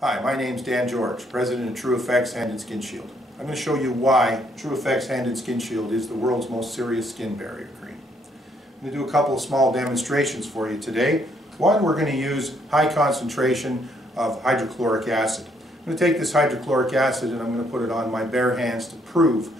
Hi, my name's Dan George, President of True Effects Hand and Skin Shield. I'm going to show you why True Effects Hand and Skin Shield is the world's most serious skin barrier cream. I'm going to do a couple of small demonstrations for you today. One, we're going to use high concentration of hydrochloric acid. I'm going to take this hydrochloric acid and I'm going to put it on my bare hands to prove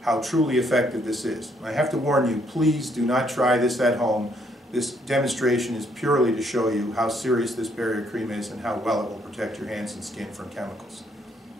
how truly effective this is. I have to warn you, please do not try this at home. This demonstration is purely to show you how serious this barrier cream is and how well it will protect your hands and skin from chemicals.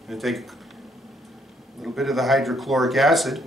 I'm going to take a little bit of the hydrochloric acid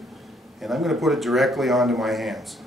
and I'm going to put it directly onto my hands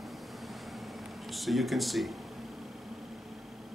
just so you can see.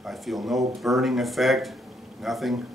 I feel no burning effect, nothing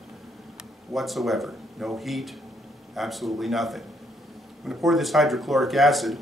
whatsoever. No heat, absolutely nothing. I'm going to pour this hydrochloric acid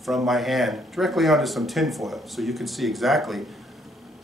from my hand directly onto some tin foil so you can see exactly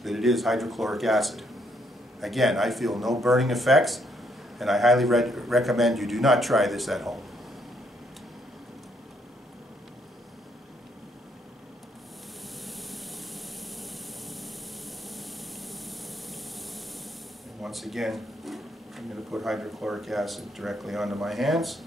that it is hydrochloric acid. Again, I feel no burning effects and I highly re recommend you do not try this at home. And once again, I'm going to put hydrochloric acid directly onto my hands.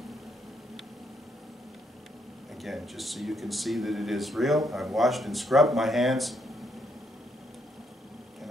Again, just so you can see that it is real, I've washed and scrubbed my hands.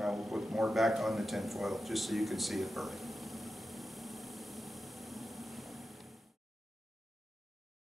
And I will put more back on the tin foil, just so you can see it burning.